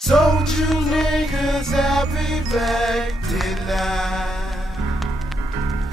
Told you niggas I'll be back, didn't I?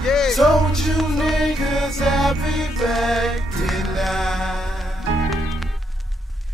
Yeah. Told you niggas I'll be back, didn't I?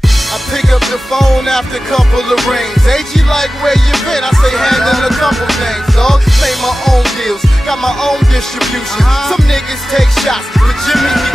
I pick up the phone after a couple of rings. AG like where you been? I say handling a couple things, dog. Play my own deals, got my own distribution. Uh-huh. Some niggas take shots, but Jimmy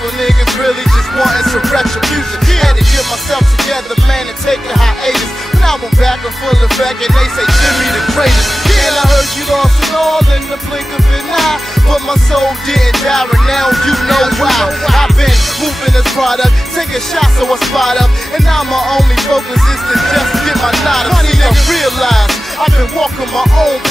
couple niggas really just wanting some retribution. Had to get myself together, man, and take a hiatus. Now I'm back in full effect and they say Jimmy the greatest. And I heard you lost it all in the blink of an eye, but my soul didn't die, and now you know why. I've been moving this product, taking shots so I spot up, and now my only focus is to just get my knot up. See, I realize I've been walking my own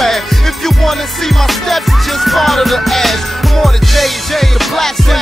path. If you wanna see my steps, just follow the ash.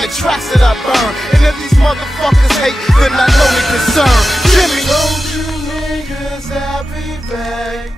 The tracks that I burn. And if these motherfuckers hate, then I know they concern. Jimmy. Told you niggas I'll be back,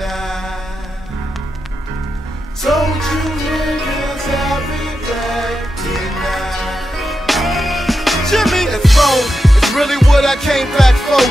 I? Told you niggas I'll be back, I? Jimmy, it's phone. It's really what I came back for.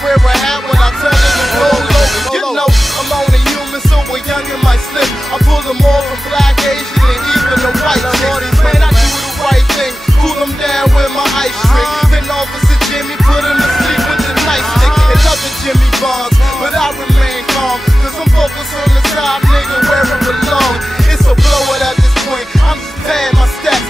wear a hat when I turn it and roll over. You know, I'm only human, so young in my slip. I pull them all from black, Asian, and even the white chicks. Man, I do the right thing, cool them down with my ice trick. Then Officer Jimmy put him to sleep with the night stick. And other Jimmy Bonds, but I remain calm, cause I'm focused on the top nigga where it belongs. It's a blow it at this point, I'm just paying my stats,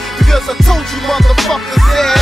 because I told you motherfuckers, yeah.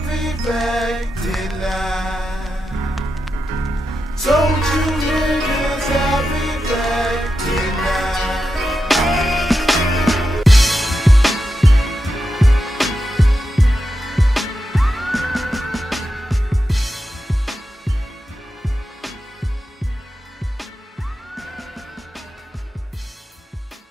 I'll be back. Told you.